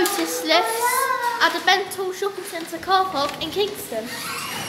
Otis lifts at the Bentalls Shopping Centre car park in Kingston.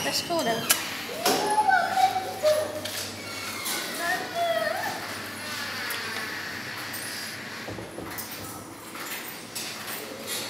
Let's call them.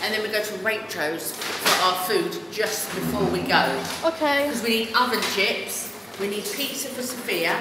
And then we go to Rachel's for our food just before we go. Okay. Because we need oven chips, we need pizza for Sophia,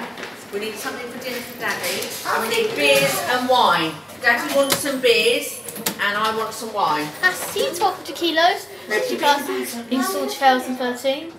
we need something for dinner for Daddy, and we need beers and wine. Daddy wants some beers, and I want some wine. That's tea 12 kilos, 50 pounds, installed 2013.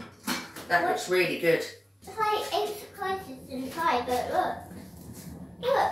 That looks really good. It's like eight surprises inside, but look. Look.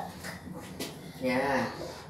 Yeah.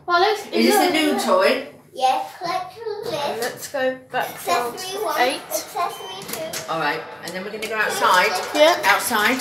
Well, looks, Is this a new toy? Yes, collect your list. Let's go back Accessory to one, eight. accessory two, Alright, and then we're going to go outside. Yeah. Outside.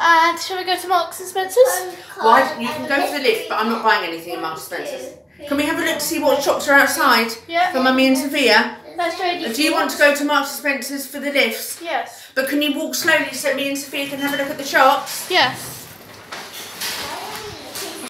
A And shall we go to Marks and Spencer's? one card, Why? You can go to the lift, but I'm not buying anything in Marks and Spencer's. Can we have a look to see what shops are outside Yeah. for Mummy and Sophia? That's ready. Do you want to go to Marks and Spencer's for the lifts? Yes. But can you walk slowly so that me and Sophia can have a look at the shops? Yes.